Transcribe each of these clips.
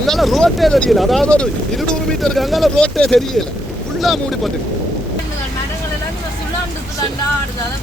அங்கால ரோட்டே தெரியல. அதாவது ஒரு இருநூறு மீட்டருக்கு அங்கால ரோட்டே தெரியல. ஃபுல்லா மூடி மரங்கள்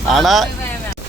ஆனா பார்க்கவே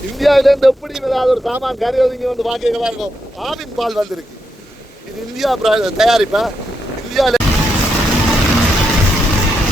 இந்தியாவில இருந்து எப்படி ஏதாவது ஒரு சாமான் கறி இங்க வந்து பாக்க இருக்கும் ஆவின் பால் வந்திருக்கு. இது இந்தியா பிர- தயாரிப்பா. இந்தியாவில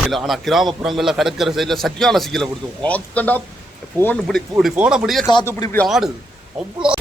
இல்ல, ஆனா கிராமப்புறங்கள்ல கடற்கரை சைடுல சட்டியான சிக்கல கொடுத்து பார்த்தண்டா போன் இப்படி இப்படி போன அப்படியே காத்து இப்படி இப்படி ஆடுது. அவ்வளோ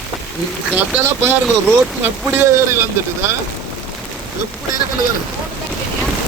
கட்டெல்லாம் பாருங்க ரோட் அப்படியே ஏறி வந்துட்டுதான் எப்படி இருக்குன்னு பாருங்க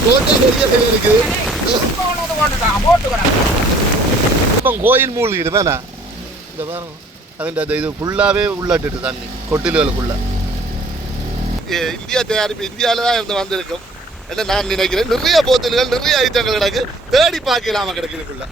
ரோட்டே பெரிய இருக்கு. இப்போ கோயில் மூழ்கிடு வேணா இந்த பாருங்க. அதுண்ட அந்த இது ஃபுல்லாகவே உள்ளாட்டுட்டு தண்ணி கொட்டில்களுக்குள்ள. ஏ, இந்தியா தயாரிப்பு இந்தியாவில் தான் இருந்து வந்திருக்கும். என்ன நான் நினைக்கிறேன்? நிறைய போத்தல்கள் நிறைய ஐட்டங்கள் கிடக்கு. தேடி பார்க்கலாம கிடைக்கிறதுக்குள்ள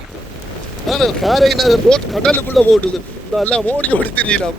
ஆனால் காரை நகர் ரோட் கடலுக்குள்ள போட்டுது. இந்த எல்லாம் ஓடி ஓடி திரியலாம்.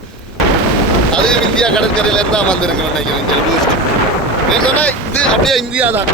அது இந்தியா கடற்கரையிலேருந்து தான் வந்திருக்கு நினைக்கிறேன். சொன்னா இது அப்படியே இந்தியா தான்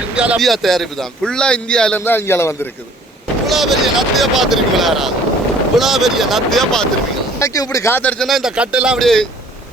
இந்தியாவில் இந்தியா தயாரிப்பு தான் ஃபுல்லாக இந்தியாவிலேருந்து தான் இந்தியாவில் வந்திருக்குது. இவ்வளோ பெரிய நத்தியை பார்த்துருக்கீங்களா யாராவது இவ்வளோ பெரிய நத்தியை பார்த்துருக்கீங்க எனக்கு இப்படி காத்தடிச்சோன்னா இந்த கட்டெல்லாம் அப்படியே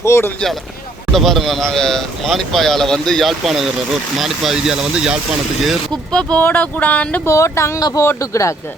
போடும் இந்தியாவில் இந்த பாருங்க நாங்கள் மானிப்பாயால வந்து யாழ்ப்பாணம் ரோட் மானிப்பா வீதியால வந்து யாழ்ப்பாணத்துக்கு குப்பை போடக்கூடாண்டு போட்டு அங்க போட்டு கிடாக்கு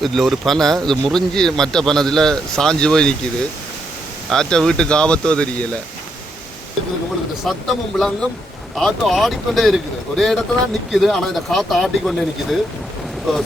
இதில் ஒரு பனை இது முறிஞ்சு மற்ற பனை இதில் சாஞ்சு போய் நிற்கிது ஆற்ற வீட்டுக்கு ஆபத்தோ தெரியல. உங்களுக்கு சத்தமும் விளங்கும். ஆட்டோ ஆடிக்கொண்டே இருக்குது. ஒரே இடத்துல தான் நிற்கிது ஆனால் இந்த காற்று ஆட்டிக்கொண்டே நிற்கிது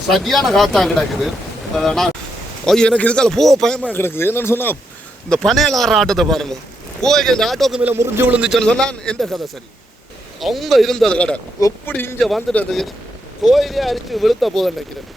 சரியான காற்றா கிடக்குது. நான் ஓ எனக்கு இதுக்கால போ பயமாக கிடக்குது. என்னன்னு சொன்னால் இந்த பனையல் ஆடுற ஆட்டத்தை பாருங்க. போய் இந்த ஆட்டோக்கு மேலே முறிஞ்சு விழுந்துச்சுன்னு சொன்னால் எந்த கதை சரி? அவங்க இருந்தது கடை. எப்படி இங்கே வந்துட்டது கோயிலே அரிச்சு விழுத்த போதுன்னு நினைக்கிறேன்.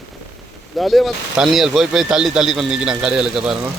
தண்ணியல் போய் போய் தள்ளி தள்ளி கொண்டு நிற்கிறான் கடைகளுக்கு பாருங்க.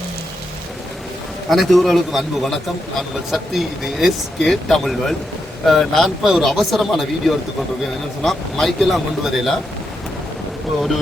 அனைத்து ஊர்களுக்கும் அன்பு வணக்கம். நான் உங்கள் சக்தி இது எஸ்கே தமிழ் வேர்ல்டு. நான் இப்போ ஒரு அவசரமான வீடியோ எடுத்துக்கொண்டிருக்கேன் என்னன்னு சொன்னால் மைக்கெல்லாம் கொண்டு வரையில. ஒரு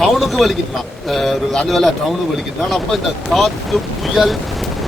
டவுனுக்கு வலிக்கிட்டான் ஒரு அலுவலா டவுனுக்கு வலிக்கிட்டான் அப்போ இந்த காற்று புயல்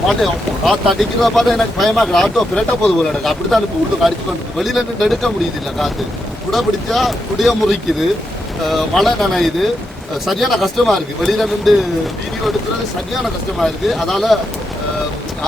மாட்டே காற்று அடிக்கிறத பார்த்தா எனக்கு பயமாக ஆட்டோ பிரட்ட போது போல எனக்கு. அப்படி தான் இப்போ உள்ளுக்கு அடிச்சு கொண்டு வெளியில நின்று எடுக்க முடியுது இல்லை காற்று குடை பிடிச்சா குடிய முறிக்குது. மழை நனையுது. சரியான கஷ்டமா இருக்குது வெளியில நின்று வீடியோ எடுக்கிறது சரியான கஷ்டமாக இருக்குது அதால்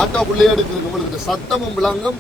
ஆட்டோக்குள்ளேயே எடுக்கிறது உங்களுக்கு சத்தமும் விளங்கும்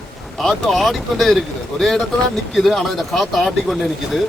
ஆட்டோ ஆடிக்கொண்டே இருக்குது. ஒரே இடத்துல தான் நிற்கிது ஆனால் இந்த காற்று ஆட்டிக்கொண்டே நிற்கிது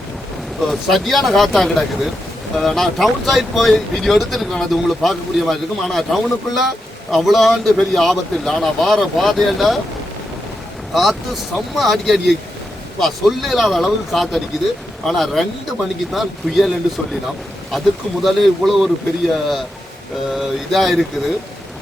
சரியான காற்றாக கிடக்குது. நான் டவுன் சைட் போய் வீடியோ எடுத்துருக்கேன் அது உங்களுக்கு பார்க்கக்கூடிய மாதிரி இருக்கும். ஆனால் டவுனுக்குள்ளே அவ்வளோண்டு பெரிய ஆபத்து இல்லை. ஆனால் வார பாதையில காற்று செம்ம அடிக்க அடிக்க பா, சொல்ல இல்லாத அளவுக்கு காற்று அடிக்குது. ஆனால் ரெண்டு மணிக்கு தான் புயல் என்று சொல்லினோம். அதுக்கு முதலே இவ்வளோ ஒரு பெரிய இதாக இருக்குது.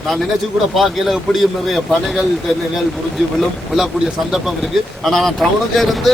நான் நினைச்சு கூட பார்க்கல. எப்படியும் நிறைய பனைகள் தென்னைகள் முறிஞ்சு விழும் விழக்கூடிய சந்தர்ப்பம் இருக்கு. ஆனால் நான் டவுனுக்கே இருந்து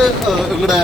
எங்களோட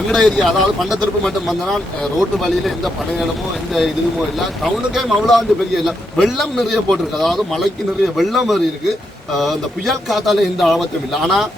எங்கட ஏரியா அதாவது பண்டத்திருப்பு மட்டும் வந்தனால் ரோட்டு வழியில எந்த பனைகளுமோ எந்த இதுவுமோ இல்லை. டவுனுக்கே அவ்வளோ பெரிய இல்லை. வெள்ளம் நிறைய போட்டிருக்கு. அதாவது மலைக்கு நிறைய வெள்ளம் மாதிரி இருக்கு. அந்த இந்த புயல் காத்தால எந்த ஆபத்தும் இல்லை. ஆனால்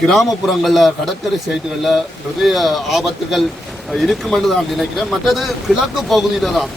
கிராமப்புறங்களில் கடற்கரை சைடுகளில் நிறைய ஆபத்துகள் இருக்குமென்று நான் நினைக்கிறேன். மற்றது கிழக்கு பகுதியில் தான்.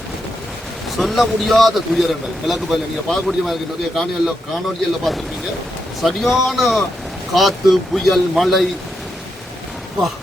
சொல்ல முடியாத துயரங்கள். கிழக்கு பயில நீங்கள் பார்க்கக்கூடிய மாதிரி நிறைய காணொலியில் காணொலியில் பார்த்துருப்பீங்க. சரியான காற்று புயல் மழை.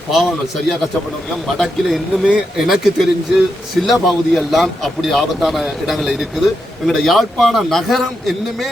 பாவங்கள் சரியாக கஷ்டப்படுறவங்க வடக்கில் இன்னுமே எனக்கு தெரிஞ்சு சில பகுதியெல்லாம் அப்படி ஆபத்தான இடங்கள் இருக்குது. எங்களோட யாழ்ப்பாண நகரம் இன்னுமே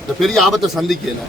இந்த பெரிய ஆபத்தை சந்திக்கல.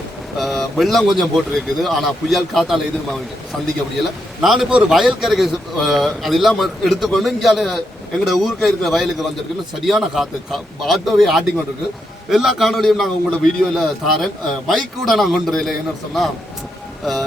வெள்ளம் கொஞ்சம் போட்டிருக்குது. ஆனால் புயல் காத்தால் எதுவும் அவங்க சந்திக்க முடியலை. நான் இப்போ ஒரு வயல் கரைக்கு அது இல்லாமல் எடுத்துக்கொண்டு இங்கே எங்களோட ஊருக்கு இருக்கிற வயலுக்கு வந்திருக்குன்னு சரியான காற்று கா ஆட்டோவே ஆட்டிக்கொண்டு இருக்கு எல்லா காணொலியும் நாங்கள் உங்களோட வீடியோவில் தாரேன். மைக் கூட நான் கொண்டு வரல. என்னென்னு சொன்னால்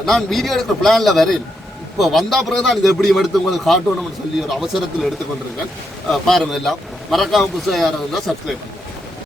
நான் வீடியோ எடுக்கிற பிளானில் வரேன் இப்போ வந்த பிறகு தான் இது எப்படி எடுத்து உங்களுக்கு காட்டணும்னு சொல்லி ஒரு அவசரத்தில் எடுத்துக்கொண்டிருக்கேன். அஹ் பாருங்க எல்லாம். மறக்காம புதுசாக யாராவது இருந்தால் சப்ஸ்கிரைப்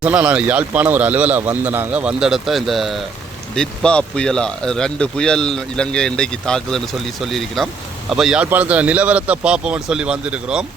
சொன்னால் நாங்கள் யாழ்ப்பாணம் ஒரு அலுவலாக வந்தனாங்க வந்த இடத்த இந்த டிட்பா புயலா ரெண்டு புயல் இலங்கை இன்றைக்கு தாக்குதுன்னு சொல்லி சொல்லியிருக்கிறோம். அப்போ யாழ்ப்பாணத்தில் நிலவரத்தை பார்ப்போம்னு சொல்லி வந்திருக்கிறோம்.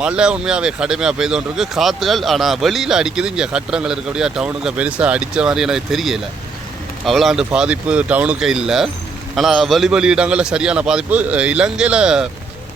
மழை உண்மையாகவே கடுமையாக பெய்தோன்றிருக்கு. காற்றுகள் ஆனால் வெளியில் அடிக்குது இங்கே கட்டடங்கள் இருக்கக்கூடிய டவுனுக்கு பெருசாக அடித்த மாதிரி எனக்கு தெரியல. அவ்வளோண்டு பாதிப்பு டவுனுக்கு இல்லை. ஆனால் வெளி வெளி இடங்களில் சரியான பாதிப்பு. இலங்கையில்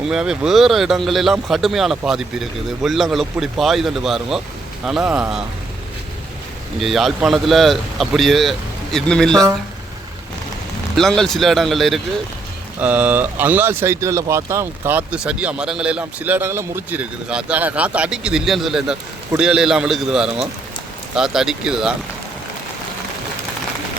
உண்மையாகவே வேறு இடங்களெல்லாம் கடுமையான பாதிப்பு இருக்குது. வெள்ளங்கள் எப்படி பாயுதுன்னு பாருங்க. ஆனால் இங்கே யாழ்ப்பாணத்தில் அப்படி இன்னும் இல்லை. வெள்ளங்கள் சில இடங்களில் இருக்குது அங்கால் சைட்டுகளில் பார்த்தா காற்று சரியாக மரங்கள் எல்லாம் சில இடங்களில் முறிச்சிருக்குது காற்று. ஆனால் காற்று அடிக்குது. இல்லைன்னு சொல்ல இந்த குடிகள் எல்லாம் விழுக்குது வரவங்க காற்று அடிக்குது தான்.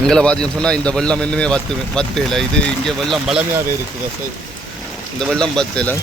இங்கே பார்த்தீங்கன்னு சொன்னால் இந்த வெள்ளம் இன்னுமே வத்து வத்தையில் இது இங்கே வெள்ளம் பழமையாகவே இருக்குது. வசை இந்த வெள்ளம் வத்தையில்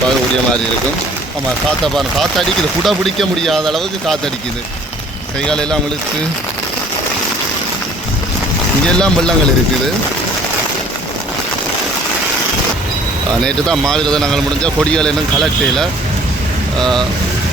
பார்க்கக்கூடிய மாதிரி இருக்கும். ஆமாம் காற்றை பாருங்கள் காற்று அடிக்குது. குடை பிடிக்க முடியாத அளவுக்கு காற்று அடிக்குது. கைகால் விழுத்து. இங்கெல்லாம் வெள்ளங்கள் இருக்குது. நேற்று தான் மாவிரத நாங்கள் முடிஞ்ச கொடிகள் இன்னும் கலெக்டையில்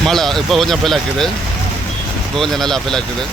மழை இப்போ கொஞ்சம் பிளக்குது. இப்போ கொஞ்சம் நல்லா பிளக்குது.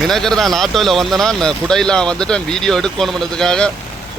மினக்கர் நான் ஆட்டோவில் வந்தேன்னா நான் குடையெல்லாம் வந்துட்டு நான் வீடியோ எடுக்கணுன்றதுக்காக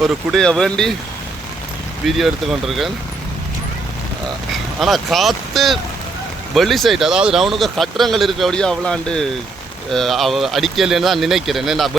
ஒரு குடையை வேண்டி வீடியோ எடுத்துக்கொண்டிருக்கேன். ஆனால் காற்று வெளி சைடு அதாவது ரவுனுக்கு கட்டுறங்கள் இருக்கிறபடியே அவளாண்டு அவ அடிக்கலைன்னு தான் நினைக்கிறேன். நான்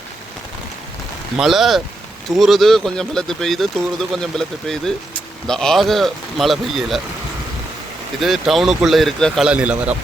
மழை தூறுது கொஞ்சம் பிளத்து பெய்யுது தூறுது கொஞ்சம் பிளத்து பெய்யுது. இந்த ஆக மழை பெய்யல. இது டவுனுக்குள்ளே இருக்கிற கள நிலவரம்.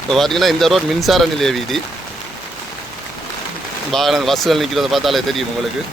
இப்போ பார்த்தீங்கன்னா இந்த ரோட் மின்சார நிலைய வீதி. வாகனம் பஸ்ஸுகள் நிற்கிறத பார்த்தாலே தெரியும் உங்களுக்கு.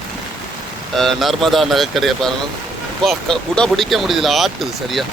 நர்மதா நகைக்கடையை பாருங்கள் அப்பா க- பிடிக்க முடியல ஆட்டுது சரியா.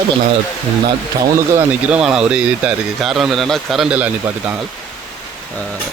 இப்போ நான் நான் டவுனுக்கு தான் நிற்கிறோம் ஆனால் ஒரே இருட்டாக இருக்குது காரணம் என்னென்னா கரண்ட் எல்லாம் நிப்பாட்டிட்டாங்க.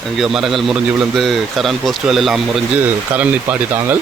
இங்கே மரங்கள் முறிஞ்சு விழுந்து கரண்ட் போஸ்ட்டுகள் எல்லாம் முறிஞ்சு கரண்ட் நிப்பாட்டிட்டாங்க.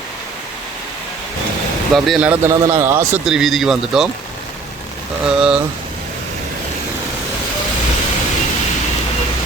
இப்போ அப்படியே நடந்து நடந்து நாங்கள் ஆசத்திரி வீதிக்கு வந்துட்டோம்.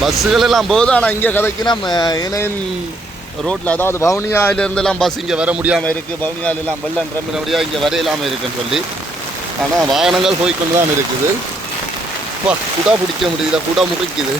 பஸ்ஸுகள் எல்லாம் போகுது. ஆனால் இங்கே கதைக்கினா இணையன் ரோட்டில் அதாவது வவுனியாவிலேருந்தெல்லாம் பஸ் இங்கே வர முடியாமல் இருக்குது வவுனியாவிலெல்லாம் வெள்ளம் ரம்பினபடியாக இங்கே வர இருக்குன்னு சொல்லி. ஆனால் வாகனங்கள் போய்க்கொண்டு தான் இருக்குது. அப்பா குடா பிடிக்க முடியுதா? குடா முறிக்குது.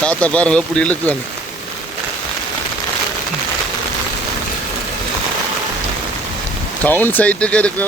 காற்றை பாருங்க எப்படி இழுக்குதாங்க டவுன் சைட்டுக்கு இருக்கிற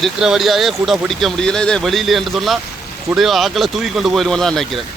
இருக்கிற வழியாகவே கூட பிடிக்க முடியல. இதே வெளியில என்று சொன்னால் கூடயோ ஆக்களை தூக்கி கொண்டு போயிடுவோம் தான் நினைக்கிறேன்.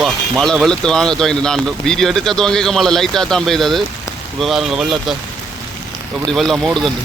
வா மழை வெளுத்து வாங்க துவங்கிட்டு நான் வீடியோ எடுக்க துவங்கிக்க மழை லைட்டாக தான் பெய்தது. இப்போ பாருங்க வெள்ளத்தை எப்படி வெள்ளம் மூடுதுன்னு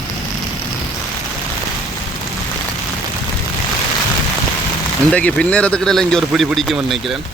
இன்றைக்கு பின்னேறதுக்கு இடையில இங்கே ஒரு பிடி பிடிக்கும் நினைக்கிறேன்.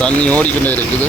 தண்ணி ஓடிக்கொண்டே இருக்குது.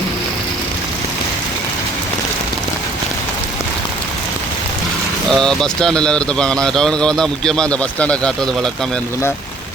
பஸ் ஸ்டாண்டில் நிறுத்தப்பாங்க நாங்கள் டவுனுக்கு வந்தால் முக்கியமாக அந்த பஸ் ஸ்டாண்டை காட்டுறது வழக்கம் என்னதுன்னா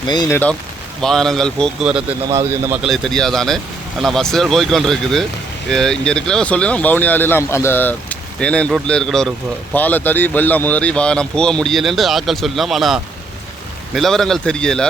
மெயின் இடம் வாகனங்கள் போக்குவரத்து இந்த மாதிரி இந்த மக்களை தெரியாதானே. ஆனால் பஸ்ஸுகள் போய்க்கொண்டு இருக்குது இங்கே இருக்கிறவ சொல்லிடலாம் வவுனியாலெல்லாம் அந்த ஏனையன் ரோட்டில் இருக்கிற ஒரு பாலை பாலத்தடி வெள்ளம் முகறி வாகனம் போக முடியலைன்னு ஆட்கள் சொல்லலாம். ஆனால் நிலவரங்கள் தெரியலை.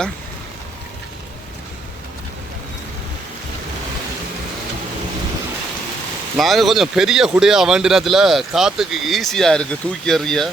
நாங்கள் கொஞ்சம் பெரிய குடையாக வேண்டினத்தில் காற்றுக்கு ஈஸியாக இருக்குது தூக்கி எறிய.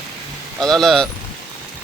அதால்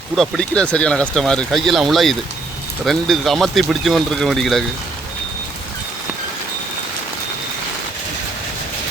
கூட பிடிக்கிறது சரியான கஷ்டமாக இருக்குது கையெல்லாம் உழையுது. ரெண்டு அமர்த்தி பிடிச்சு கொண்டிருக்க வேண்டியது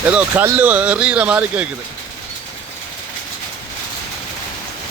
ஏதோ கல் எறிகிற மாதிரி கேட்குது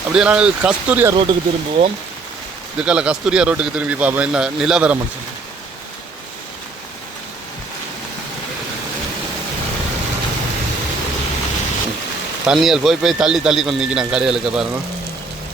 அப்படியே நாங்கள் கஸ்தூரியா ரோட்டுக்கு திரும்புவோம். இதுக்கால கஸ்தூரியா ரோட்டுக்கு திரும்பி பார்ப்போம் என்ன நிலவரம்னு சொல்லி தண்ணியல் போய் போய் தள்ளி தள்ளி கொண்டு நிற்கிறான் கடையிலுக்கு பாருங்கள்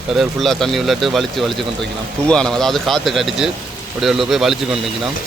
கடையில் ஃபுல்லாக தண்ணி உள்ளட்டு வலிச்சு வலிச்சு கொண்டு இருக்கிறான் பூவானம் அதாவது காற்று கடிச்சு அப்படியே உள்ள போய் வலிச்சு கொண்டு நிற்கிறான்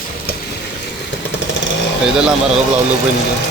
இதெல்லாம் பாருங்க அவ்வளோ உள்ள போய் நிற்கணும்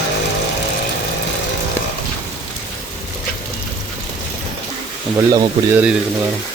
வெள்ளம் அப்படி ஏறி இருக்குன்னு வரும்.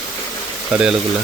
கடைகளுக்குள்ள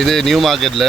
இது நியூ மார்க்கெட்டில்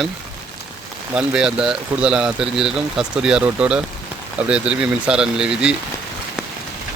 ஒன் வே அந்த கூடுதலாக நான் தெரிஞ்சிருக்கும். கஸ்தூரியா ரோட்டோட அப்படியே திரும்பி மின்சார நிலை விதி.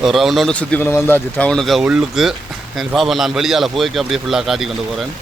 ஒரு ரவுண்டோண்டு சுற்றி கொண்டு வந்தாச்சு. டவுனுக்கு உள்ளுக்கு. என் பாப்பா நான் வெளியால் போய்க்கு அப்படியே ஃபுல்லாக காட்டி கொண்டு போகிறேன்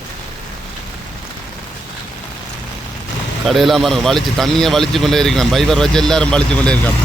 கடையெல்லாம் பாருங்க வலிச்சு தண்ணியை வலிச்சு கொண்டே இருக்கிறேன். பைபர் வச்சு எல்லாரும் வலிச்சு கொண்டே இருக்கான்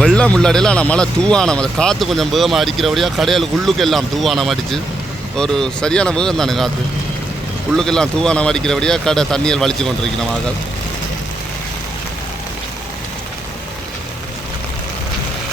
வெள்ளம் உள்ளடையில் ஆனால் மழை தூவானம். அது காற்று கொஞ்சம் வேகமாக அடிக்கிறபடியாக கடையில் உள்ளுக்கு எல்லாம் தூவானம் அடிச்சு. ஒரு சரியான வேகம் தானே காற்று உள்ளுக்கெல்லாம் தூவானம் அடிக்கிறபடியாக கடை தண்ணியில் வலிச்சு கொண்டிருக்கிறோம் ஆகல்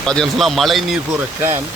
பார்த்தீங்கன்னு சொன்னால் மழை நீர் போகிற கேன்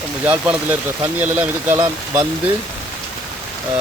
நம்ம யாழ்ப்பாணத்தில் இருக்கிற தண்ணியெல்லாம் இதுக்கெல்லாம் வந்து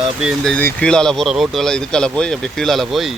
அப்படியே இந்த இது கீழால் போகிற ரோட்டுகளை இதுக்கால போய் அப்படி கீழால் போய்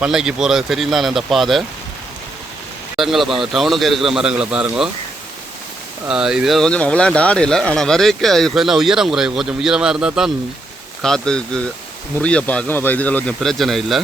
பண்ணைக்கு போகிறது தெரியும் தான் அந்த பாதை. மரங்களை பாருங்கள் டவுனுக்கு இருக்கிற மரங்களை பாருங்க. இது கொஞ்சம் அவ்வளாண்டு ஆடு இல்லை ஆனால் வரைக்க இது கொஞ்சம் உயரம் குறையும் கொஞ்சம் உயரமாக இருந்தால் தான் காற்றுக்கு முறிய பார்க்கும். அப்போ இதுகள் கொஞ்சம் பிரச்சனை இல்லை.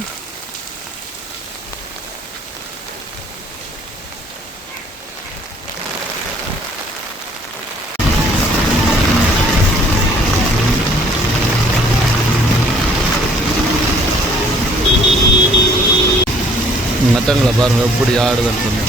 மட்டங்களை பாருங்கள் எப்படி ஆடுதுன்னு சொல்லி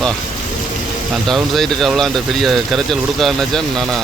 வா நான் டவுன் சைடுக்கு அவ்வளோண்ட பெரிய கரைச்சல் கொடுக்காருன்னாச்சேன் நானா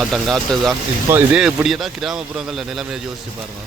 ஆட்டம் காட்டு தான் இப்போ இதே இப்படியே தான் கிராமப்புறங்களில் நிலைமையை யோசிச்சு பாருங்க.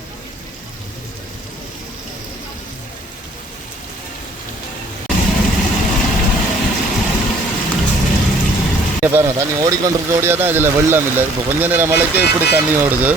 இங்க பாருங்க தண்ணி ஓடிக்கொண்டிருக்க ஓடியா தான் இதில் வெள்ளம் இல்லை. இப்போ கொஞ்ச நேரம் மழைக்கே இப்படி தண்ணி ஓடுது.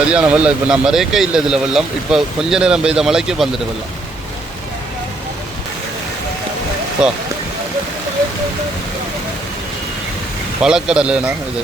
சரியான வெள்ளம். இப்போ நான் மறையக்கே இல்லை இதில் வெள்ளம். இப்போ கொஞ்ச நேரம் பெய்த மழைக்கு வந்துட்டு வெள்ளம். ஸோ பழக்கடலைண்ணா இது.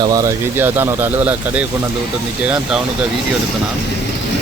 கேஜியா வார கேஜியா தான் ஒரு அலுவலக கடையை கொண்டு வந்து விட்டு நிற்கிறேன் டவுனுக்கு வீடியோ எடுத்தேன்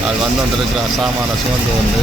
அது வந்து வந்துருக்கிற சாமான சுமந்து வந்து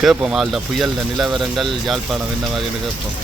கேட்போம் ஆள்கிட்ட புயல் நிலவரங்கள் யாழ்ப்பாணம் என்ன மாதிரின்னு கேட்போம்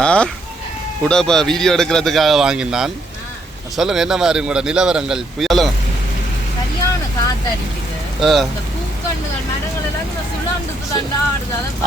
ஆ கூட இப்போ வீடியோ எடுக்கிறதுக்காக வாங்கினான் சொல்லுங்கள் என்ன மாதிரி உங்களோட நிலவரங்கள் புயலும்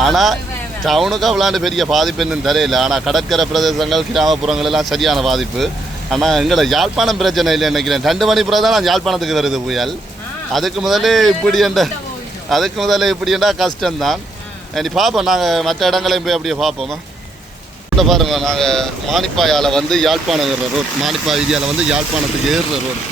ஆனால். டவுனுக்கு அவ்வளாண்டு பெரிய பாதிப்பு என்னன்னு தெரியல. ஆனால் கடற்கரை பிரதேசங்கள் கிராமப்புறங்கள் எல்லாம் சரியான பாதிப்பு. ஆனால் எங்களோட யாழ்ப்பாணம் பிரச்சனை இல்லை நினைக்கிறேன். ரெண்டு மணி பிறகு தான் நான் யாழ்ப்பாணத்துக்கு வருது புயல். அதுக்கு முதல்ல இப்படி என்ற அதுக்கு முதல்ல இப்படி என்றால் கஷ்டம்தான். நீ பார்ப்போம் நாங்கள் மற்ற இடங்களையும் போய் அப்படியே பார்ப்போமா இல்லை பாருங்கள் நாங்கள் மானிப்பாயால் வந்து யாழ்ப்பாணம் ஏறுற ரோட் மானிப்பா வீதியால் வந்து யாழ்ப்பாணத்துக்கு ஏறுற ரோடு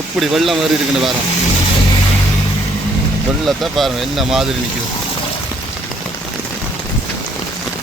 எப்படி வெள்ளம் மாதிரி இருக்குன்னு பாருங்கள் வெள்ளத்தை பாருங்கள் என்ன மாதிரி நிற்கிறது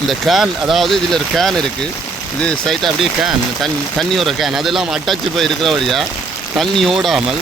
இந்த கேன் அதாவது இதில் ஒரு கேன் இருக்குது இது சைட்டாக அப்படியே கேன் தண்ணி தண்ணியோட கேன் அதெல்லாம் அட்டாச்சு போய் இருக்கிற வழியாக தண்ணி ஓடாமல்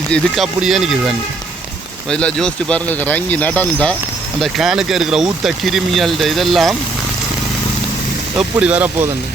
இது இதுக்கு அப்படியே நிற்கிது தண்ணி. இதில் ஜோசிச்சு பாருங்க ரங்கி நடந்தால் அந்த கேனுக்கு இருக்கிற ஊத்த கிருமிகள் இதெல்லாம் எப்படி வரப்போகுதுன்னு.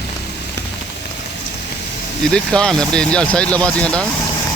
இது கான் அப்படி எங்கேயாவது சைடில் பார்த்தீங்கன்னா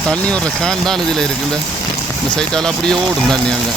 தண்ணி வர்ற கான் தான் இதில் இருக்குல்ல. இந்த சைட்டால் அப்படியே ஓடும் தண்ணி அங்கே.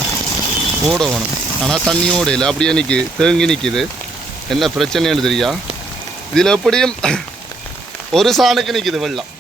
ஓடணும் ஆனால் தண்ணியோட இல்லை. அப்படியே நிற்கி தேங்கி நிற்கிது என்ன பிரச்சனைன்னு தெரியா? இதில் எப்படியும் ஒரு சாணுக்கு நிற்கிது வெள்ளம்.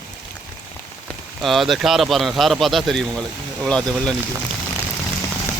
அதை காரை பாருங்கள் காரை பார்த்தா தெரியும் உங்களுக்கு. எவ்வளோ அது வெள்ளம் நிற்கிது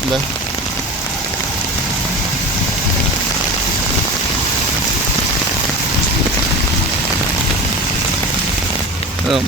இந்த.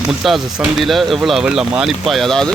முட்டாசு சந்தியில் எவ்வளோ வெள்ளம்? மானிப்பாய். அதாவது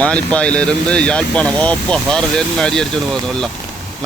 மானிப்பாயிலிருந்து யாழ்ப்பாணம். ஓப்பா ஹாரர் என்ன அடி அடிச்சுன்னு போகுது வெள்ளம்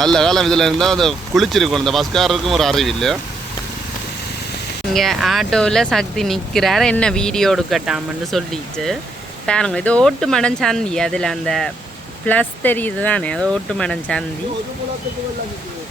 நல்ல காலம் இதில் இருந்தால் அந்த குளிச்சிருக்கும் இந்த பஸ்காரருக்கும் ஒரு அறிவு இல்லை இங்கே ஆட்டோவில் சக்தி நிற்கிறார் என்ன வீடியோ எடுக்கட்டாமன்னு சொல்லிட்டு. பாருங்க இது ஓட்டு மடம் சந்தி. அதில் அந்த ப்ளஸ் தெரியுது தானே? அது ஓட்டு மடம் சந்தி.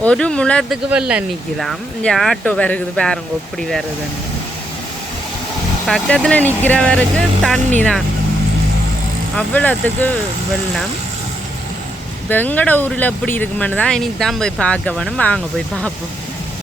ஒரு முழத்துக்கு வெள்ளம் நிற்கலாம் இந்த ஆட்டோ வருகுது பாருங்க எப்படி வருதுன்னு. பக்கத்தில் நிற்கிறவருக்கு தண்ணி தான். அவ்வளோத்துக்கு வெள்ளம். வெங்கட ஊரில் எப்படி இருக்குமென்னு தான் இனி தான் போய் பார்க்க வேணும். வாங்க போய் பார்ப்போம்.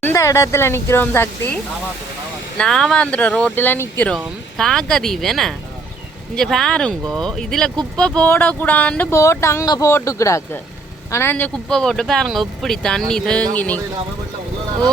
இந்த இடத்துல நிற்கிறோம் சக்தி. நாவாந்திர ரோட்டில் நிற்கிறோம் காக்கதீவு இங்கே பாருங்கோ இதில் குப்பை போடக்கூடாண்டு போட்டு அங்கே போட்டு கிடாக்கு ஆனால் இந்த குப்பை போட்டு பாருங்க இப்படி தண்ணி தேங்கி நிற்கும் ஓ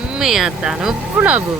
உண்மையாத்தான் எவ்வளவு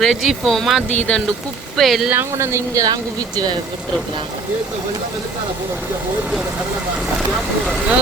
ரெஜிஃபோமா தீதண்டு குப்பை எல்லாம் கொண்டு வந்து இங்கே தான் குவிச்சு வே- விட்டுருக்குறாங்க ஓ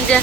இந்த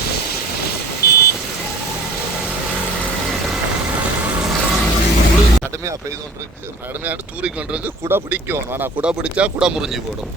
கடுமையாக பெய்து கொண்டிருக்கு கடுமையாக தூறி கொண்டிருக்கு குடை பிடிக்கும் ஆனால் குடை பிடிச்சா குடை முறிஞ்சு போடும்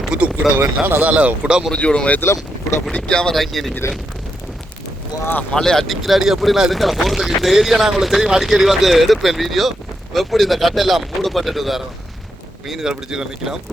குத்து புது குடை வேணாம் அதால் குடை முறிஞ்சு விடும் வயதில் குடை பிடிக்காம இறங்கி நிற்கிறேன் வா மழை அடிக்கிறாடி எப்படி நான் இருக்கிற போகிறதுக்கு இந்த ஏரியா நான் உங்களுக்கு தெரியும். அடிக்கடி வந்து எடுப்பேன் வீடியோ எப்படி இந்த கட்டையெல்லாம் மூடப்பட்டுட்டு உட்காரோம் மீன்கள் பிடிச்சு கொண்டு நிற்கிறோம்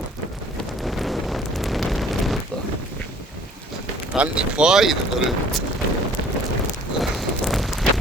தண்ணி பாயுது ஒரு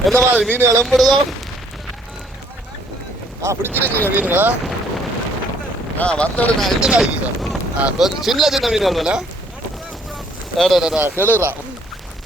என்ன மாதிரி மீன் இளம்பிடுதோ ஆ பிடிச்சிருக்கீங்க மீன்களா? ஆ வந்தோட நான் எந்த காய்க்கு ஆ கொஞ்சம் சின்ன சின்ன மீன் வேலை ஏடா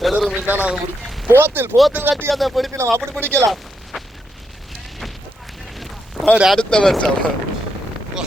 கெளுறா கெளுறு மீன் தான் நாங்கள் போத்தில் போத்தில் கட்டி அந்த பிடிப்பிலாம் அப்படி பிடிக்கலாம். அவர் அடுத்த வருஷம். வா,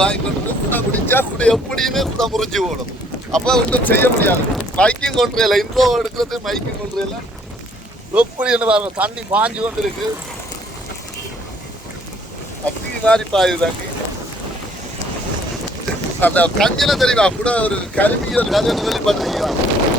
வாங்கி கொண்டு குடை பிடிச்சா குடை எப்படியுமே குடை முறிஞ்சு போடும் அப்போ ஒன்றும் செய்ய முடியாது. மைக்கும் கொண்டுல இன்ட்ரோ எடுக்கிறது மைக்கும் கொண்டுல எப்படி என்ன பாருங்க தண்ணி பாஞ்சு கொண்டு இருக்கு அத்தி மாதிரி பாயுது தண்ணி அந்த கஞ்சில தெரியுமா கூட ஒரு கருவி ஒரு கதை சொல்லி பண்ணுறீங்களா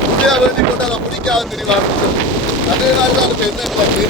புள்ளையா எழுதி போட்டு அதை பிடிக்காது தெரியுமா அதே மாதிரி தான் இப்போ என்ன கிடக்கு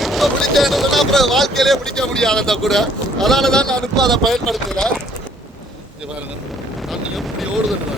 இப்போ பிடிச்சா அப்புறம் வாழ்க்கையிலே பிடிக்க முடியாது அந்த கூட? அதனால தான் நான் இப்போ அதை பயன்படுத்துகிறேன் பாருங்க. தண்ணி எப்படி ஓடுதுன்னு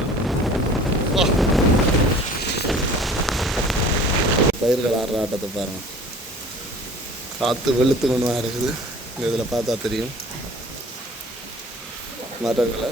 பயிர்கள் ஆடுற ஆட்டத்தை பாருங்க. காற்று வெளுத்து கொண்டு இருக்குது. இதில் பார்த்தா தெரியும். மரங்களை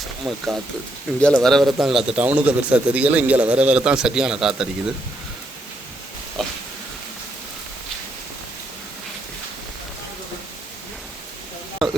செம்ம காற்று இந்தியாவில் வர வர தான் காற்று டவுனுக்கு பெருசாக தெரியலை. இந்தியாவில் வர வர தான் சரியான காற்று அடிக்குது.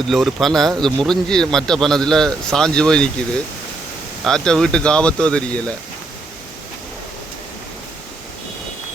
இதில் ஒரு பனை இது முறிஞ்சு மற்ற பனை இதில் சாஞ்சு போய் நிற்கிது ஆற்ற வீட்டுக்கு ஆபத்தோ தெரியலை.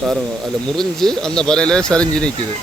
பாருங்க அதில் முறிஞ்சு அந்த பறையில் சரிஞ்சு நிற்கிது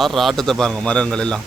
ஆறு ஆட்டத்தை பாருங்கள் மரங்கள் எல்லாம்.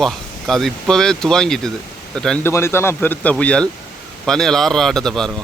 வா. அது இப்போவே துவாங்கிட்டுது. ரெண்டு மணி தான் நான் பெருத்த புயல். பனையில் ஆடுற ஆட்டத்தை பாருங்க.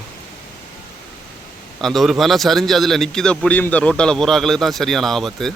அந்த ஒரு பனை சரிஞ்சு அதில் நிற்கித புடியும். இந்த ரோட்டால் போகிறாங்களுக்கு தான் சரியான ஆபத்து.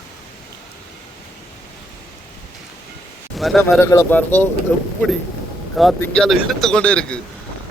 மர மரங்களை பாருங்க எப்படி காற்று இங்கால இழுத்து கொண்டே இருக்கு.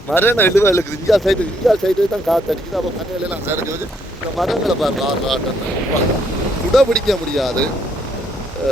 மரம் இழுவ இழுக்குது இந்தியா சைடு இந்தியா சைடு தான் காற்று அடிக்குது. அப்போ மண்ணில சரிஞ்சு வச்சு இந்த மரங்களை பாருங்க ஆடுற ஆட்டம் குடை பிடிக்க முடியாது.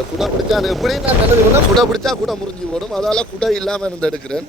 குடை பிடிச்சா எப்படி நான் நல்லது குடை பிடிச்சா குடை முறிஞ்சு போடும் அதால் குடை இல்லாமல் இருந்து எடுக்கிறேன்.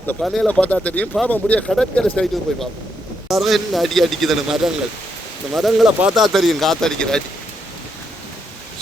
இந்த பனையில் பார்த்தா தெரியும். பார்ப்போம் முடிய கடற்கரை சைடு போய் பார்ப்போம். மரம் என்ன அடி அடிக்குதுன்னு மரங்கள். இந்த மரங்களை பார்த்தா தெரியும் காத்தடிக்கிற அடி.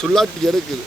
சுல்லாட்டி இருக்குது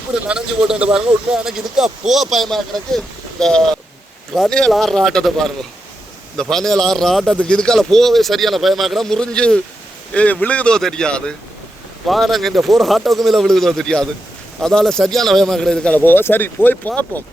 இப்படி நனைஞ்சு போட்டு பாருங்க. உண்மையாக எனக்கு இதுக்கா போ பயமா இந்த பனையல் ஆடுற ஆட்டத்தை பாருங்க. இந்த பனையல் ஆடுற ஆட்டத்துக்கு இதுக்கால போகவே சரியான பயமா முறிஞ்சு விழுகுதோ தெரியாது. பாருங்க இந்த போர் ஆட்டோக்கு மேலே விழுகுதோ தெரியாது அதால சரியான பயமா கிடையாது இதுக்கால போக. சரி போய் பார்ப்போம்.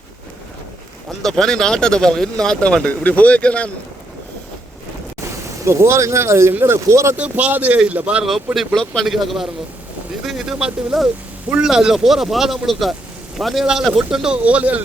அந்த பனி நாட்டத்தை பாருங்க என்ன ஆட்டம் வந்து. இப்படி போயிருக்க நான் இப்போ போறேங்க எங்கட போறது பாதையே இல்லை. பாருங்க எப்படி பிளாக் பண்ணிக்கிறாங்க பாருங்க. இது இது மட்டும் இல்லை ஃபுல்லாக அதில் போகிற பாதை முழுக்க. பனியலால் கொட்டுண்டு ஓலியல்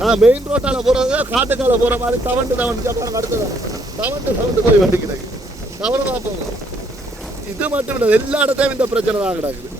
நான் மெயின் ரோட்டால போகிறது காட்டுக்கால போகிற மாதிரி தவண்டு தவண்டு. பாருங்க அடுத்தது. தவண்டு தவண்டு போய் வண்டி தவறு கவனமாக இது மட்டும் இல்லை எல்லா இடத்தையும் இந்த பிரச்சனை தான் கிடக்குது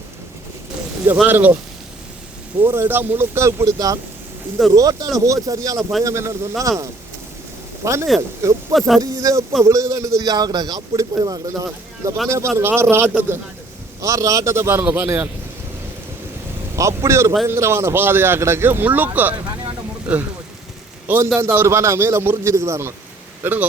இங்கே பாருங்க போகிற இடம் முழுக்க இப்படித்தான் இந்த ரோட்டால போக சரியான பயம் என்னன்னு சொன்னால் பனையல் எப்போ சரியுது எப்போ விழுகுதுன்னு தெரியாம கிடக்கு அப்படி போய் வாங்குறது இந்த பனையை பாருங்க ஆறு ஆட்டத்தை ஆறு ஆட்டத்தை பாருங்க பனையல் அப்படி ஒரு பயங்கரமான பாதையாக கிடக்கு முழுக்க ஓ இந்த ஒரு பனை மேலே முறிஞ்சிருக்கு பாருங்க எடுங்க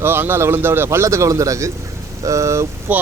ஓ அங்கால விழுந்த பள்ளத்துக்கு விழுந்துடாக்கு பா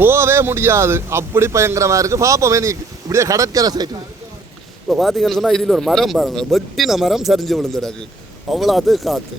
போகவே முடியாது. அப்படி பயங்கரமாக இருக்குது பார்ப்போமே நீ இப்படியே கடற்கரை சைடு இப்போ பார்த்தீங்கன்னு சொன்னால் இதில் ஒரு மரம் பாருங்கள் வெட்டின மரம் சரிஞ்சு விழுந்துடாது அவ்வளோ அது காற்று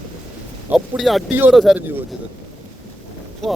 அப்படியே அடியோட சரிஞ்சு போச்சுது வா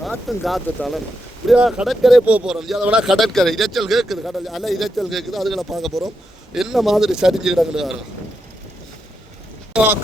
காற்றும் காற்று தலை இப்படியா கடற்கரை போக போகிறோம் அதை விட கடற்கரை. இரைச்சல் கேட்குது கடல் அலை இரைச்சல் கேட்குது அதுகளை பார்க்க போகிறோம் என்ன மாதிரி சரிஞ்சு கிடக்குது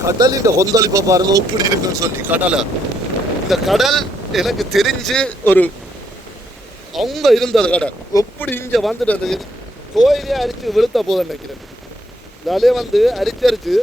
கடலின் கொந்தளிப்பை பாருங்கள் எப்படி இருக்குன்னு சொல்லி கடலை. இந்த கடல் எனக்கு தெரிஞ்சு ஒரு அவங்க இருந்தது கடல். எப்படி இங்கே வந்துட்டு கோயிலே அரிச்சு விழுத்த போதுன்னு நினைக்கிறேன். இந்த அலையை வந்து அரிச்சு அரிச்சு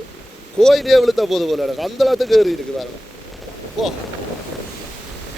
கோயிலே விழுத்த போது போல எனக்கு அந்த அளவுக்கு ஏறி இருக்கு பாருங்க. ஓ.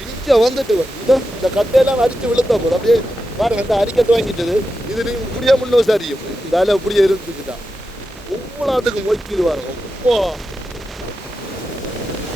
இங்கே வந்துட்டு இந்த இந்த கட்டையெல்லாம் அரிச்சு விழுத்த போதும். அப்படியே பாருங்க இந்த அரிக்க துவங்கிட்டது. இது நீ இப்படியே முன்னும் சரியும் இந்த அலை இப்படியே இருந்துச்சுட்டா உப்பளாத்துக்கு மொய்க்கிது அப்போ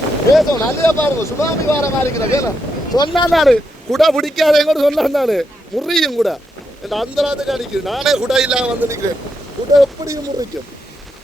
ஓ பேசும் நல்லா பாருங்க. சுனாமி வார மாதிரி இருக்கிற கேள. சொன்னான் நான். குடை பிடிக்காதே கூட சொன்னான் நான். முறியும் கூட. இந்த அந்தராத்துக்கு அடிக்குது. நானே குடை இல்லாமல் வந்து நிற்கிறேன் குடை எப்படியும் முறிக்கும்.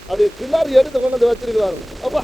அது பிள்ளாரி எடுத்து கொண்டு வந்து வச்சிருக்கிறாரு. அப்பா.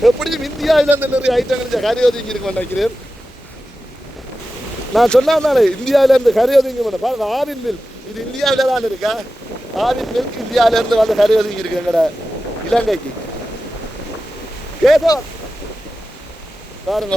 எப்படியும் இந்தியாவில் இருந்து நிறைய ஐட்டங்கள் கறி ஒதுங்கி இருக்க நினைக்கிறேன். நான் சொன்னாலே இந்தியாவில இருந்து கறி ஒதுங்கி பண்ண பாருங்க ஆவின் மில் இது இந்தியாவில தான் இருக்கா? ஆவின் மில்க் இந்தியாவில இருந்து வந்து கறி ஒதுங்கி இருக்கு எங்கட இலங்கைக்கு. கேதோ. பாருங்க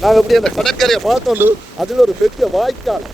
நாங்கள் இப்படி அந்த கடற்கரையை பார்த்தோம் அதில் ஒரு பெரிய வாய்க்கால்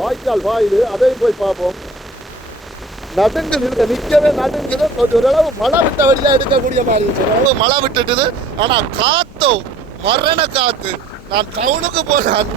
வாய்க்கால் வாயில் அதையும் போய் பார்ப்போம். நடுங்குது நிற்க நிற்கவே நடுங்குது கொஞ்சம் ஓரளவு மழை விட்ட வழியா எடுக்கக்கூடிய மாதிரி இருந்துச்சு மழை விட்டுட்டுது. ஆனால் காத்தோ மரண காத்து. நான் டவுனுக்கு போனேன்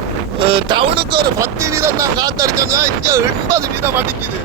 டவுனுக்கு ஒரு பத்து வீதம் தான் காத்து அடிச்சோம்னா இங்கே எண்பது வீதம் அடிக்குது.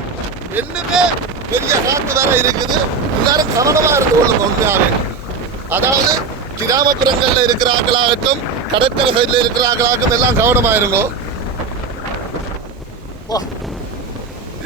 என்னமே பெரிய காத்து வேற இருக்குது. எல்லாரும் கவனமாக இருந்து கொள்ளுங்க உண்மையாவே. அதாவது கிராமப்புறங்கள்ல இருக்கிற ஆட்களாகட்டும் கடற்கரை சைடில் இருக்கிற ஆட்களாகட்டும் எல்லாம் கவனமா இருங்கோ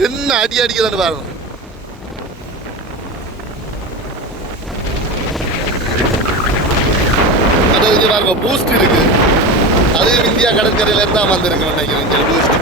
என்ன அடி அடிக்கிறதுன்னு பாருங்க. அது பாருங்க பூஸ்ட் இருக்கு. அது இந்தியா கடற்கரையில இருந்தா வந்திருக்கு நினைக்கிறேன் பூஸ்ட்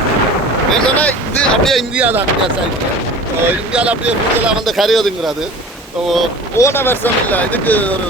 நீங்க சொன்னா இது அப்படியே இந்தியா தான் இந்தியாவில் அப்படியே கூடுதலாக வந்து கரையோதுங்கிறது போன வருஷம் இல்லை இதுக்கு ஒரு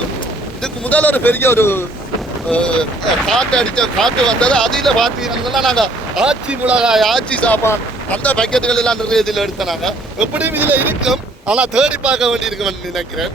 இதுக்கு முதல்ல ஒரு பெரிய ஒரு காட்டு அடித்த காட்டு வந்தது. அதில் பார்த்தீங்கன்னா நாங்கள் ஆச்சி மிளகாய் ஆச்சி சாப்பான் அந்த பேக்கெட்டுகள் எல்லாம் நிறைய இதில் எடுத்தனாங்க எப்படியும் இதில் இருக்கும். ஆனால் தேடி பார்க்க வேண்டியிருக்குன்னு நினைக்கிறேன்.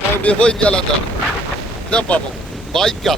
நான் இப்படியே போய் இந்தியாவில் தான் இதை பார்ப்போம் வாய்க்கா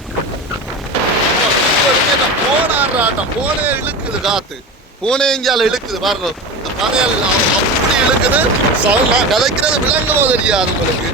போனாடுற ஆட்டம் போனே இழுக்குது காத்து. போனே இங்கால இழுக்குது பாருங்க. இந்த பனையால் அப்படி இழுக்குது. சவுண்ட் நான் கலைக்கிறது விளங்கவோ தெரியாது உங்களுக்கு.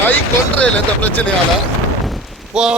கை கொன்றையில் இந்த பிரச்சனையால வா.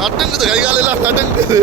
நடுங்குது கை காலெல்லாம் நடுங்குது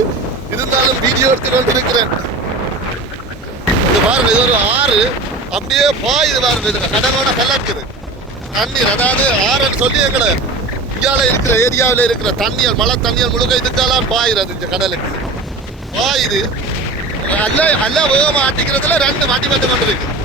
இருந்தாலும் வீடியோ எடுத்து கொண்டு இருக்கிறேன். இது பாருங்க இது ஒரு ஆறு. அப்படியே பாயுது பாருங்க இது கடலோட கலக்குது. தண்ணீர் அதாவது ஆறுன்னு சொல்லி எங்களை இந்தியாவில் இருக்கிற ஏரியாவில் இருக்கிற தண்ணியல் மழை தண்ணியல் முழுக்க இதுக்கெல்லாம் பாயுறது இந்த கடலுக்கு. பாயுது. அல்ல அல்ல வேகமாக அட்டிக்கிறதுல ரெண்டு மாட்டி மட்டும் கொண்டு இருக்குது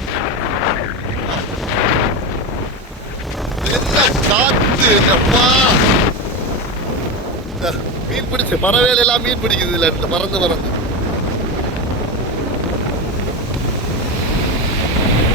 என்ன காத்து அப்பா! மீன் பிடிச்சு மரவேல எல்லாம் மீன் பிடிக்குது இல்ல இந்த மறந்து மறந்து.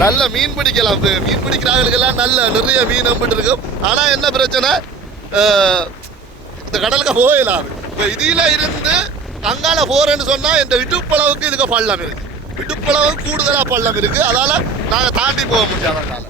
நல்ல மீன் பிடிக்கலாம். மீன் பிடிக்கிறாங்களுக்கெல்லாம் நல்ல நிறைய மீன் அம்பிட்டு இருக்கும். ஆனா என்ன பிரச்சனை? இந்த கடலுக்கு போயிடலாம் இப்போ இதில இருந்து அங்கால போறேன்னு சொன்னா இந்த இடுப்பளவுக்கு இதுக்கு பள்ளம் இருக்கு. இடுப்பளவுக்கு கூடுதலா பள்ளம் இருக்கு. அதால நாங்க தாண்டி போக முடியாது அங்கால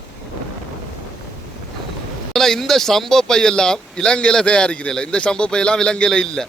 ஆனால் இந்த சம்பவ பை எல்லாம் இலங்கையில தயாரிக்கிறதில்ல. இந்த சம்பவ பை எல்லாம் இல்லை. இல்ல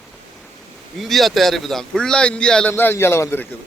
இந்தியா தயாரிப்பு தான். ஃபுல்லா இந்தியாவிலேருந்து தான் இங்கால வந்திருக்குது.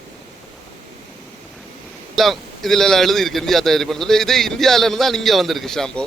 எல்லாம் இதுல எல்லாம் எழுதியிருக்கு இந்தியா தயாரிப்புன்னு சொல்லி. இது இந்தியாவிலேருந்து தான் இங்க வந்திருக்கு ஷாம்போ.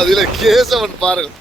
அதுல கேசவன் பாருங்க.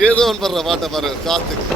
கேசவன் படுற பாட்டை பாருங்க காத்துக்கு.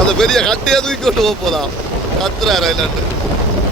அந்த பெரிய கட்டையை தூக்கி கொண்டு போக போலாம். கத்துறாரு என்னன்னு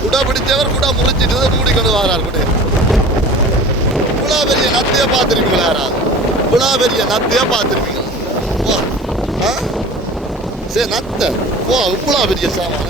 குடா பிடிச்சவர் குடா முடிச்சிட்டு மூடி கொண்டு வரார் கூட. இவ்வளோ பெரிய நத்தையே பார்த்துருப்பீங்களா யாராவது? இவ்வளோ பெரிய நத்தையே பார்த்துருப்பீங்க ஓ ஆ? சரி நத்தை. போ இவ்வளோ பெரிய சாமான.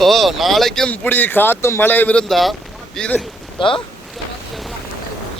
ஓ நாளைக்கும் இப்படி காத்தும் மழையும் இருந்தா இது ஆ?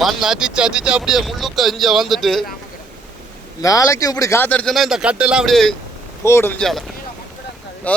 மண் அடிச்சு அடிச்சு அப்படியே முள்ளுக்க இங்கே வந்துட்டு நாளைக்கும் இப்படி காத்தடிச்சுன்னா இந்த கட்டெல்லாம் அப்படியே போடும் இஞ்சால. ஓ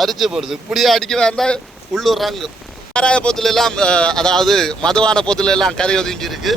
அரிச்சு போடுது. இப்படியே அடிக்க வேண்டாம் உள்ளூர் ரங்கு. சாராய போத்துல எல்லாம் அதாவது மதுவான போத்துல எல்லாம் கரை ஒதுங்கி இருக்கு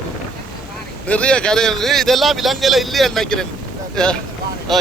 நிறைய கரை இதெல்லாம் இலங்கையில இல்லையே நினைக்கிறேன்.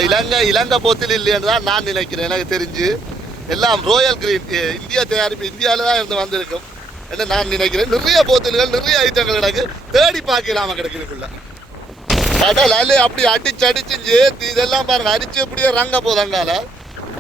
இலங்கை இலங்கை போத்தில் இல்லைன்னு தான் நான் நினைக்கிறேன் எனக்கு தெரிஞ்சு. எல்லாம் ரோயல் கிரீன் இந்தியா தயாரிப்பு இந்தியாவில் தான் இருந்து வந்திருக்கும் என்று நான் நினைக்கிறேன். நிறைய போத்தல்கள் நிறைய ஐட்டங்கள் கிடக்கு. தேடி பார்க்கலாம கிடைக்கிறதுக்குள்ள கடல் அலை அப்படி அடிச்சு அடிச்சு ஏற்றி இதெல்லாம் பாருங்க அடிச்சு அப்படியே ரங்க போகுது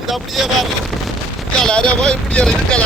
இது அப்படியே பாருங்க. இங்கால அரே போய் இப்படியே இருக்கல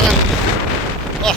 வா.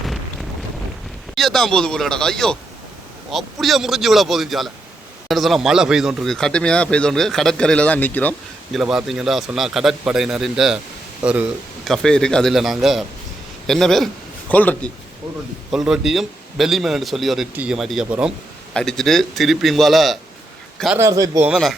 இங்கே தான் போகுது போல கிடக்கு. ஐயோ அப்படியே முறிஞ்சு விழ போகுது இஞ்சால இடத்துல மழை பெய்தோன்றிருக்கு. கடுமையாக பெய்தோன்றிருக்கு. கடற்கரையில் தான் நிற்கிறோம் இதில் பார்த்தீங்கன்னா சொன்னால் கடற்படையினரின் ஒரு கஃபே இருக்குது அதில் நாங்கள் என்ன பேர்? கொல்ரொட்டி. கொல்ரொட்டி. கொல்ரொட்டியும் பெல்லிமேன்னு சொல்லி ஒரு டீயும் அடிக்க போகிறோம் அடிச்சுட்டு திருப்பி இங்கால கார்னார் சைட் போவோம் வேணா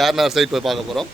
கார்னார் சைட் போய் பார்க்க போகிறோம்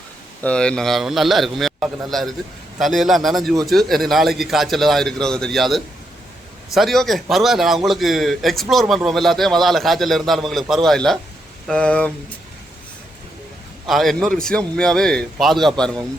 என்ன நல்லா இருக்குமே. பார்க்க நல்லா இருக்குது. தலையெல்லாம் நனைஞ்சு போச்சு. எனக்கு நாளைக்கு காய்ச்சல் தான் இருக்கிறது தெரியாது. சரி ஓகே பரவாயில்ல. நான் உங்களுக்கு எக்ஸ்ப்ளோர் பண்ணுறோம் எல்லாத்தையும். அதால் காய்ச்சல் இருந்தாலும் உங்களுக்கு பரவாயில்ல. இன்னொரு விஷயம் உண்மையாகவே பாதுகாப்பாக இருக்கும்.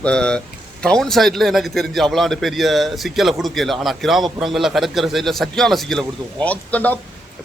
டவுன் சைடில் எனக்கு தெரிஞ்சு அவ்வளோண்டு பெரிய சிக்கலை கொடுக்கல. ஆனால் கிராமப்புறங்களில் கடற்கரை சைடில் சட்டியான சிக்கலை கொடுத்தோம். பார்த்தண்டா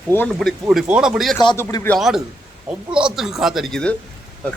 ஃபோன் இப்படி இப்படி ஃபோனை அப்படியே காற்று இப்படி இப்படி ஆடுது. அவ்வளோத்துக்கு காத்தடிக்குது.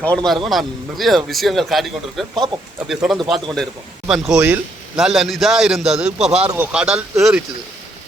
கவனமாக இருக்கும் நான் நிறைய விஷயங்கள் காட்டி கொண்டிருக்கேன் பார்ப்போம். அப்படியே தொடர்ந்து பார்த்து கொண்டே இருப்போம். ஐயப்பன் கோயில் நல்ல இதாக இருந்தது. இப்போ பாருங்க கடல் ஏறிட்டுது.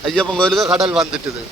ஐயப்பன் கோயிலுக்கு கடல் வந்துட்டுது.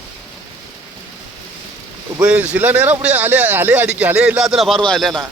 இப்போ சில நேரம் அப்படியே அலைய அலைய அடிக்க அலைய இல்லாததுல பரவாயில்லைண்ணா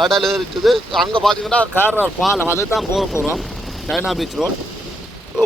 கடல் ஏறிட்டுது. அங்கே பார்த்தீங்கன்னா கார்னர் பாலம் அதை தான் போக போகிறோம் சைனா பீச் ரோட்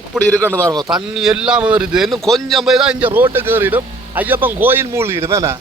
இப்படி இருக்குன்னு பாருங்க தண்ணி எல்லாம் இருக்குது இன்னும் கொஞ்சம் போய் தான் இங்கே ரோட்டுக்கு ஏறிடும். ஐயப்பன் கோயில் மூழ்கிடும் வேணா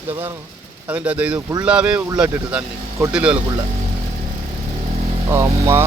இந்த பாருங்க. அதுன்ற அந்த இது ஃபுல்லாகவே உள்ளட்டுட்டு தண்ணி கொட்டில்களுக்குள்ள அம்மா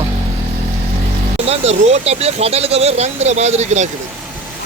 இந்த ரோட் அப்படியே கடலுக்கு போய் இறங்குற மாதிரி கிடக்குது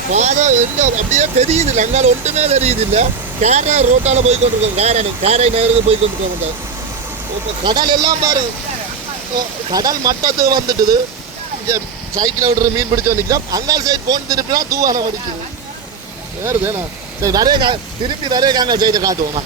பாதை எங்க அப்படியே தெரியுது இல்லை அங்கால ஒன்றுமே தெரியுது இல்லை கேரளா ரோட்டால போய் கொண்டிருக்கோம் காரை கேரை நகருக்கு போய் கொண்டிருக்கோம் இப்போ கடல் எல்லாம் பாரு கடல் மட்டத்துக்கு வந்துட்டுது இங்கே சைக்கிள் விடுற மீன் பிடிச்சி வந்துக்கலாம் அங்கால சைடு போன் திருப்பினா தூவானம் அடிக்குது வேறுதேண்ணா சரி வரைய கா திருப்பி வரே காங்க சைடை காட்டுவோமா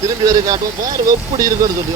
திரும்பி வரே காட்டும் பாரு எப்படி இருக்குன்னு சொல்லி.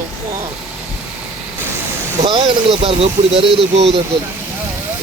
வாகனங்களை பாருங்க எப்படி விரையுது போகுதுன்னு சொல்லி.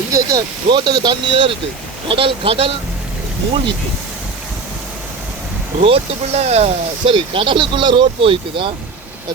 இங்கே ரோட்டுக்கு தண்ணியே இருக்கு கடல் கடல் மூழ்கிட்டு. ரோட்டுக்குள்ள சரி கடலுக்குள்ள ரோட் போயிட்டுதா?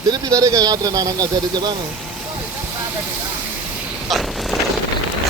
திருப்பி வரைக்க காட்டுறேன் நான் அங்கே தெரிஞ்சவா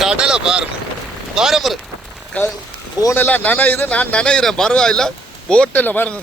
கடலை பாருங்க. பாருங்க போனெல்லாம் நனையுது நான் நனைகிறேன் பரவாயில்ல. போட்டில் பாருங்க.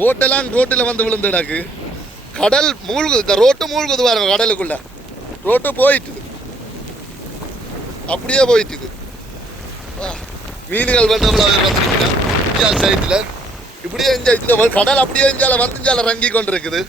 போட்டெல்லாம் ரோட்டில் வந்து விழுந்துடாக்கு கடல் மூழ்குது இந்த ரோட்டு மூழ்குது பாருங்க கடலுக்குள்ள. ரோட்டு போயிட்டுது. அப்படியே போயிட்டுது. வா, மீன்கள் வந்து வந்துருக்குறேன் சைட்டில் இப்படியே இந்த இந்த கடல் அப்படியே இஞ்சால வந்துஞ்சால ரங்கி கொண்டு இருக்குது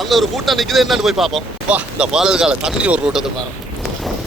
அங்கே ஒரு கூட்டம் நிற்குது என்னன்னு போய் பார்ப்போம். வா இந்த பாலது கால தண்ணி ஒரு ரோட்டை பாருங்க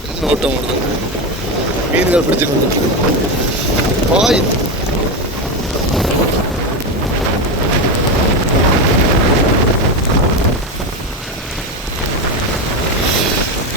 என்ன ஓட்டம் ஓடுது? மீன்கள் பிடிச்சு கொண்டு இருக்குது. பாய்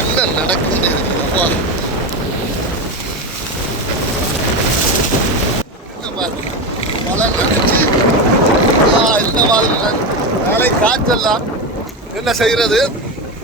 என்ன நடக்குது அப்பா என்ன பாருங்க மழை நனைச்சு ஆ, என்ன வாழ்க்கை நாளை காய்ச்சல்லாம் என்ன செய்யறது?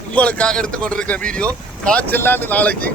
உங்களுக்காக எடுத்துக்கொண்டிருக்கிற வீடியோ. காய்ச்சல்லாம் நாளைக்கு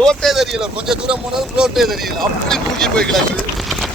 ரோட்டே தெரியல. கொஞ்சம் தூரம் போனது ரோட்டே தெரியல. அப்படி மூழ்கி போய் கிடக்குது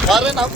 காரணம்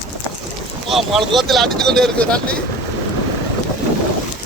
மழை முகத்தில் அடித்து கொண்டே இருக்கு. தண்ணி.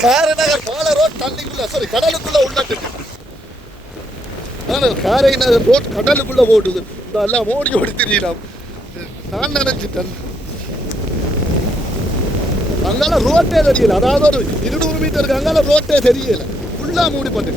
காரைநகர் பால ரோட் தண்ணிக்குள்ள சாரி கடலுக்குள்ள உள்ளட்டு. ஆனால் காரை நகர் ரோட் கடலுக்குள்ள போட்டுது இந்த எல்லாம் ஓடி ஓடி தெரியலாம். நான் நினைச்சிட்டேன். அங்கால ரோட்டே தெரியல. அதாவது ஒரு இருநூறு மீட்டருக்கு அங்கால ரோட்டே தெரியல. ஃபுல்லா மூடி பண்ணு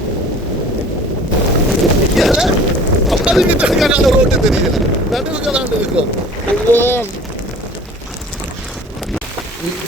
ஐம்பது மீட்டருக்கு அங்கால ரோட்டே தெரியல. நடுவுக்கு தான் இருக்கும். ஓ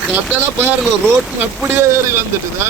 கடலை பாருங்க ரோட் அப்படியே ஏறி வந்துட்டுதா?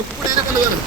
எப்படி இருக்குன்னு பாருங்க.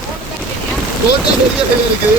ரோட்டே தெரியல இருக்கு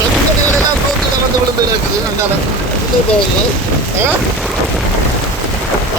தண்ணிக்கடைகளெல்லாம் ரோட்டில் வந்து விழுந்து இருக்குது அங்கால. இன்னும் ஆ?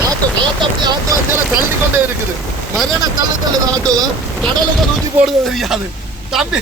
ஆட்டோ காத்து அப்படி ஆட்டோ அஞ்சால தள்ளி கொண்டே இருக்குது. மகனை தள்ளு தள்ளுது தான் கடலுக்கு தூக்கி போடுவது தெரியாது. தம்பி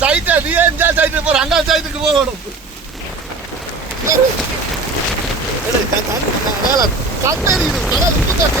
சைட்டை நீ எஞ்சா சைட்டு போற? அங்கா சைட்டுக்கு போகணும். கண்ணெறியுது கடல் உப்புதான்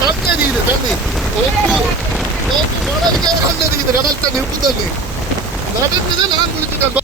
கண்ணெறியுது தண்ணி உப்பு உப்பு மணலுக்கே கண்ணெறியுது கடல் தண்ணி உப்பு தண்ணி நான் குளிச்சுட்டேன்.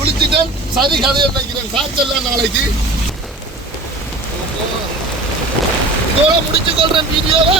குளிச்சுட்டேன். சரி கதையை வைக்கிறேன் காய்ச்சல்லாம் நாளைக்கு. இதோட முடிச்சு கொள்றேன் வீடியோவை.